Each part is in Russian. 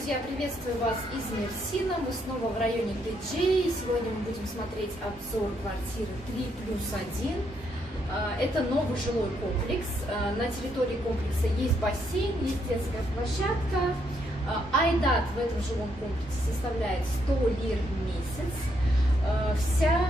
друзья! Приветствую вас из Мерсина. Мы снова в районе Приджей. Сегодня мы будем смотреть обзор квартиры 3 плюс 1. А, это новый жилой комплекс. А, на территории комплекса есть бассейн, есть детская площадка. А, айдат в этом жилом комплексе составляет 100 лир в месяц. Вся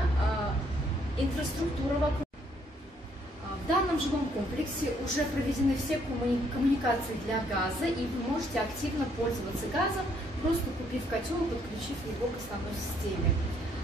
инфраструктура вокруг в данном жилом комплексе уже проведены все коммуникации для газа, и вы можете активно пользоваться газом, просто купив котел и подключив его к основной системе.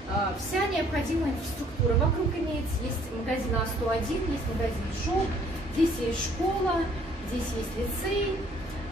А, вся необходимая инфраструктура вокруг имеется. Есть магазин А101, есть магазин ШОП, здесь есть школа, здесь есть лицей.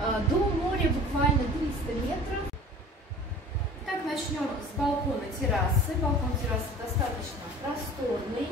А, до моря буквально 300 метров. Так, начнем с балкона террасы. Балкон террасы достаточно просторный.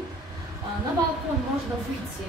А, на балкон можно выйти,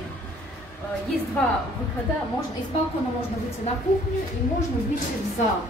а, есть два выхода, можно, из балкона можно выйти на кухню и можно выйти в зал.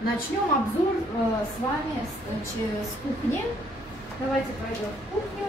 Начнем обзор а, с вами с, с кухни. Давайте пойдем в кухню.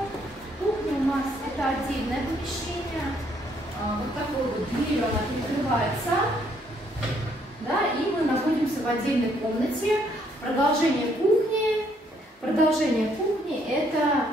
Кухня у нас это отдельное помещение. Вот такой вот дверью она перекрывается. Да, и мы находимся в отдельной комнате. Продолжение кухни. Продолжение кухни это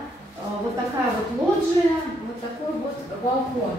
вот такая вот лоджия, вот такой вот балкон.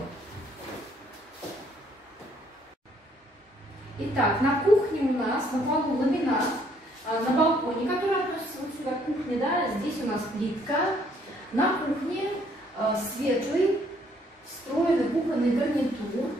Итак, на кухне у нас на полу ламинат, а, на балконе, который относится вот сюда к кухне, да, здесь у нас плитка. На кухне а, светлый, встроенный кухонный гарнитур,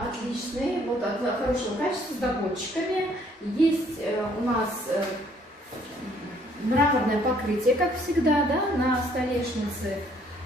отличный, вот от хорошего качества, с доводчиками. Есть э, у нас э, мраморное покрытие, как всегда, да, на столешнице.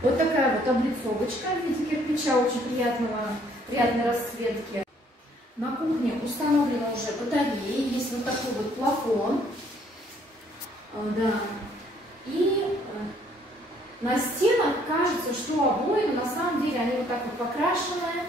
Вот такая вот облицовочка в виде кирпича, очень приятного, приятной расцветки. На кухне установлена уже батарея, есть вот такой вот плафон. А, да. И э, на стенах кажется, что обои, но на самом деле они вот так вот покрашены.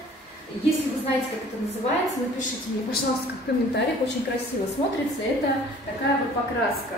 Если вы знаете, как это называется, напишите мне, пожалуйста, в комментариях. Очень красиво смотрится. Это такая вот покраска.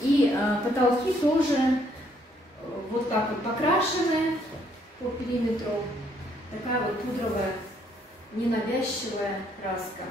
И э, потолки тоже э, вот так вот покрашены по периметру. Такая вот пудровая, ненавязчивая краска.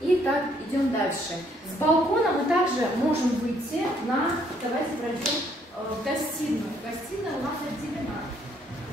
И так идем дальше. С балкона мы также можем выйти на, давайте пройдем э, в гостиную. Гостиная у нас отделена.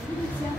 Видите?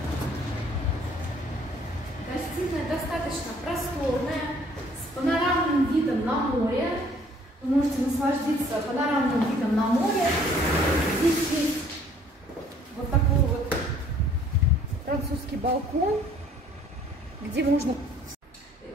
Гостиная достаточно просторная, с панорамным видом на море. Вы можете насладиться панорамным видом на море. Здесь есть вот такой вот французский балкон, где можно...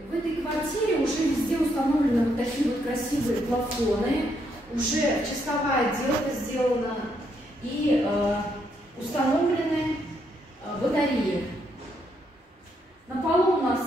В этой квартире уже везде установлены вот такие вот красивые плафоны, уже чистовая отделка сделана и э, установлены э, батареи. На полу у нас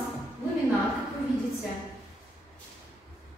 ламинат, как вы видите.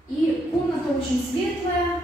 И комната очень светлая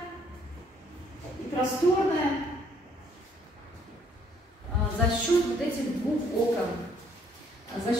и просторная а, за счет вот этих двух окон, а, за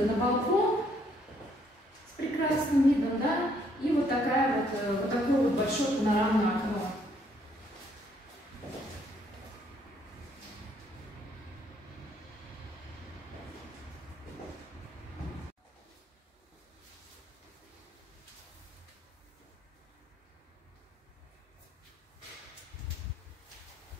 выхода на балкон с прекрасным видом, да, и вот такая вот, э, вот такое вот большое панорамное окно.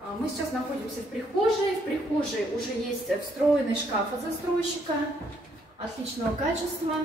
А, мы сейчас находимся в прихожей. В прихожей уже есть встроенный шкаф от застройщика отличного качества.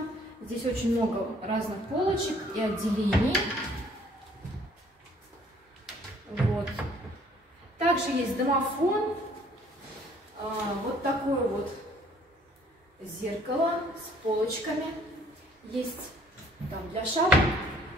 Здесь очень много разных полочек и отделений. Вот. Также есть домофон. А, вот такое вот зеркало с полочками. Есть там для шапок.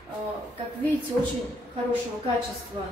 А, как видите, очень хорошего качества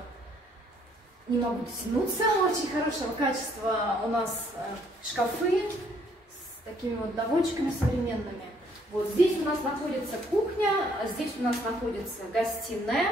не могу дотянуться. Очень хорошего качества у нас э, шкафы с такими вот доводчиками современными. Вот здесь у нас находится кухня, а здесь у нас находится гостиная.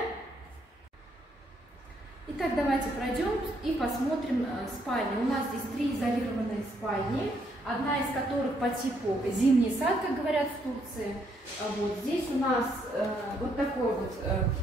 Итак, давайте пройдем и посмотрим э, спальни. У нас здесь три изолированные спальни, одна из которых по типу зимний сад, как говорят в Турции. А вот здесь у нас э, вот такой вот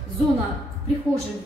зона прихожей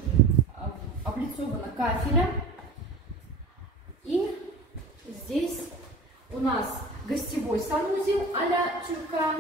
облицована кафелем. И здесь у нас гостевой санузел а-ля тюрка.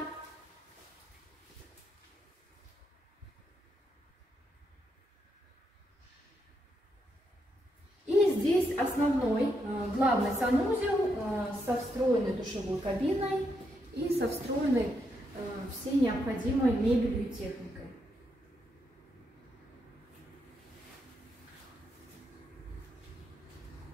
И здесь основной, э, главный санузел э, со встроенной душевой кабиной и со встроенной э, всей необходимой мебелью и техникой.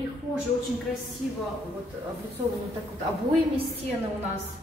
Прихожая очень красиво вот облицованы так вот обоями стены у нас.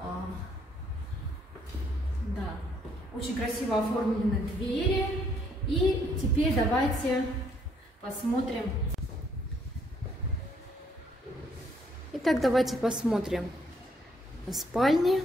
А, да, очень красиво оформлены двери. И теперь давайте посмотрим. Итак, давайте посмотрим спальни.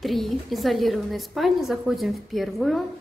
Три изолированные спальни. Заходим в первую.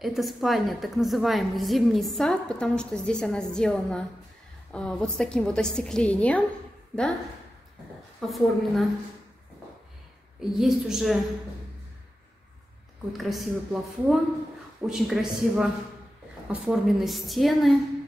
Это спальня, так называемый зимний сад, потому что здесь она сделана а, вот с таким вот остеклением, да, оформлена. Есть уже такой вот красивый плафон, очень красиво оформлены стены,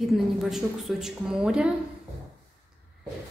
видно небольшой кусочек моря.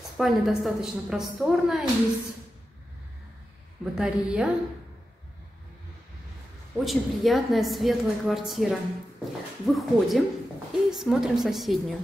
Спальня достаточно просторная, есть батарея очень приятная светлая квартира. Выходим и смотрим соседнюю.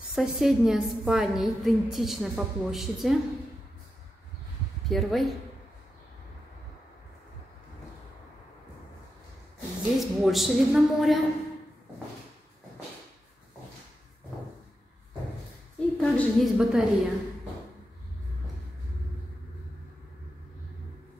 Соседняя спальня идентична по площади первой. Здесь больше видно моря. И также есть батарея.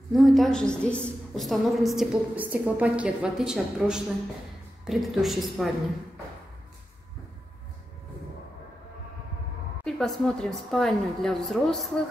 Ну и также здесь установлен стекло, стеклопакет, в отличие от прошлой, предыдущей спальни. Теперь посмотрим спальню для взрослых.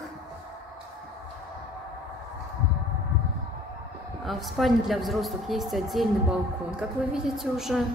А в спальне для взрослых есть отдельный балкон, как вы видите уже.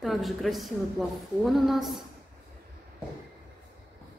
Также красивый плафон у нас.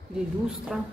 Или люстра.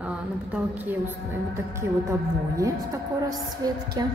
А, на потолке вот такие вот обои в такой расцветке,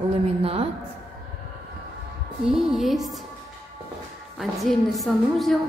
ламинат. И есть отдельный санузел.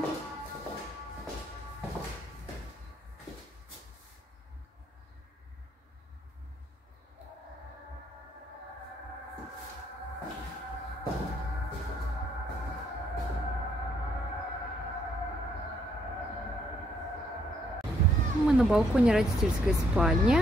Мы на балконе родительской спальни.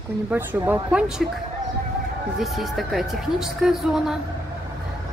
Такой небольшой балкончик. Здесь есть такая техническая зона,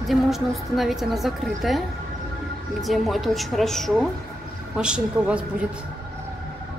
где можно установить, она закрытая, где это очень хорошо. Машинка у вас будет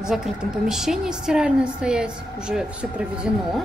в закрытом помещении стиральная стоять. Уже все проведено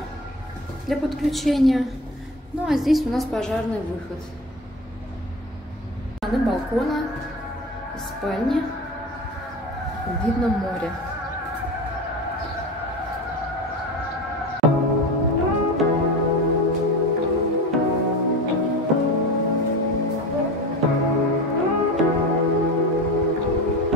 для подключения. Ну а здесь у нас пожарный выход. На балкона, спальня видно море.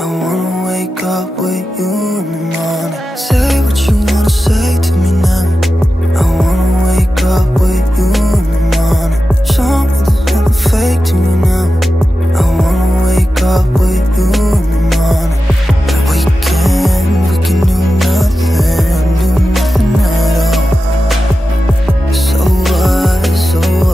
I wanna wake up with you in the morning. Say what you want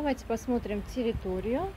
Давайте посмотрим территорию.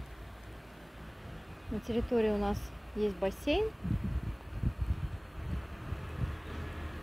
На территории у нас есть бассейн.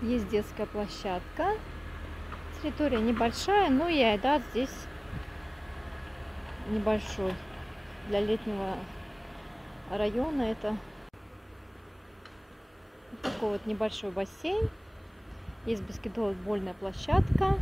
Есть детская площадка. Территория небольшая, но и айдат здесь небольшой. Для летнего района это такой вот небольшой бассейн. Есть баскетбольная площадка.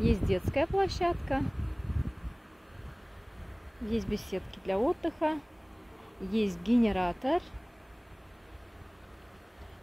Есть детская площадка. Есть беседки для отдыха. Есть генератор.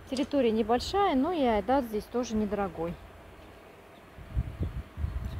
Территория небольшая, но и айдат здесь тоже недорогой.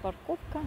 Парковка.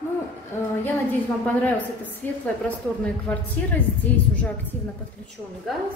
Ну, э, я надеюсь, вам понравилась эта светлая просторная квартира. Здесь уже активно подключен газ.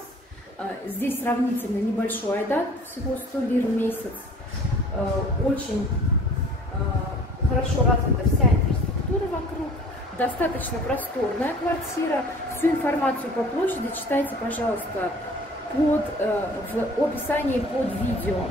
Э, здесь сравнительно небольшой айдат, всего 100 лир в месяц. Э, очень хорошо развита вся инфраструктура вокруг. Достаточно просторная квартира. Всю информацию по площади читайте, пожалуйста, под, в описании под видео.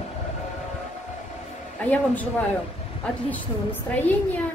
А я вам желаю отличного настроения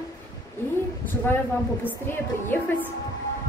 и желаю вам побыстрее приехать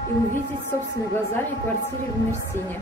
и увидеть собственными глазами квартиры в Мерсине.